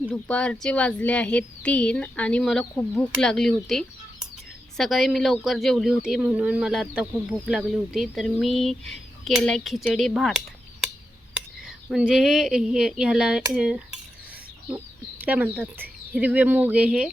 दुपारचे वाजले आहेत तीन आणि मला खूप भूक लागली होती. सकाळी मी लवकर जेवली होती म्हणून मला आत्ता खूप भूक लागली होती. तर मी केला आहे खिचडी भात. म्हणजे हे ह्याला काय म्हणतात? हिरवे मोगे हे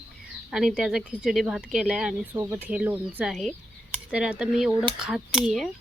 आणि त्याचा खिचडी भात केला आहे आणि सोबत हे लोणचं आहे. तर आता मी एवढं खाती आहे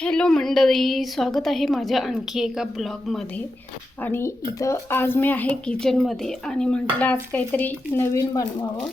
हॅलो मंडळी स्वागत आहे माझ्या आणखी एका ब्लॉगमध्ये. आणि इथं आज मी आहे किचनमध्ये आणि म्हटलं आज काहीतरी नवीन बनवावं.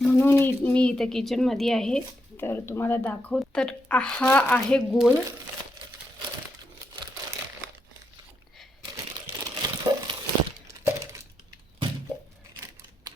म्हणून इ- मी इथं किचनमध्ये आहे. तर तुम्हाला दाखव तर हा आहे गोल.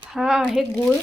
हा आहे गोल.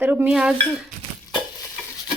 तर मी आज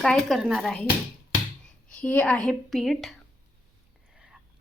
काय करणार आहे? हे आहे पीठ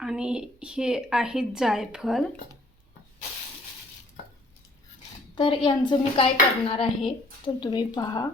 आणि हे आहे जायफळ. तर यांचं मी काय करणार आहे तर तुम्ही पहा.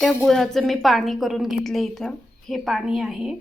त्या गुळाचं मी पाणी करून घेतलं इथं. हे पाणी आहे.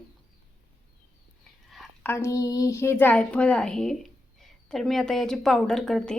आणि हे जायफळ आहे. तर मी आता याची पावडर करते.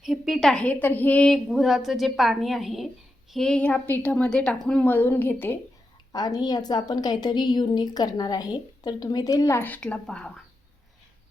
हे पीठ आहे तर हे गुळाचं जे पाणी आहे हे ह्या पिठामध्ये टाकून मळून घेते आणि याचं आपण काहीतरी युनिक करणार आहे. तर तुम्ही ते लास्टला पहा.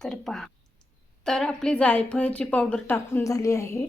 तर पहा. तर आपली जायफळची पावडर टाकून झाली आहे.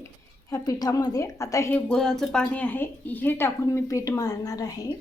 ह्या पिठामध्ये आता हे गुळाचं पाणी आहे. हे टाकून मी पीठ मळणार आहे.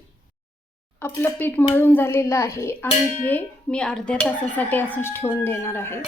आपलं पीठ मळून झालेलं आहे आणि हे मी अर्ध्या तासासाठी असंच ठेवून देणार आहे.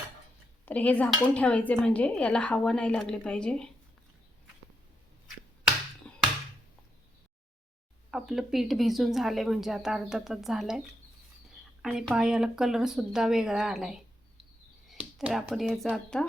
तर हे झाकून ठेवायचे म्हणजे याला हवा नाही लागली पाहिजे. आपलं पीठ भिजून झालं आहे म्हणजे आता अर्धा तास झाला आहे आणि पहा याला कलरसुद्धा वेगळा आला आहे तर आपण याचं आता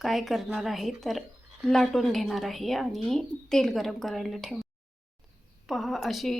काय करणार आहे तर लाटून घेणार आहे आणि तेल गरम करायला ठेव पहा अशी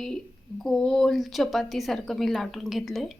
गोल चपातीसारखं मी लाटून घेतलं आहे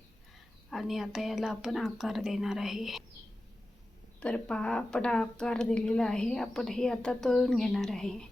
आणि आता याला आपण आकार देणार आहे. तर पहा आपण आकार दिलेला आहे. आपण हे आता तळून घेणार आहे.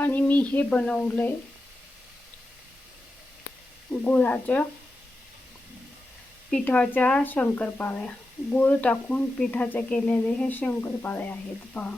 आणि मी हे बनवलं आहे गुळाच्या पिठाच्या शंकरपाळ्या. गुळ टाकून पिठाच्या केलेले हे शंकरपाळे आहेत पहा.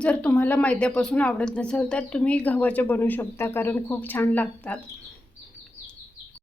जर तुम्हाला मैद्यापासून आवडत नसेल तर तुम्ही गव्हाचे बनवू शकता कारण खूप छान लागतात.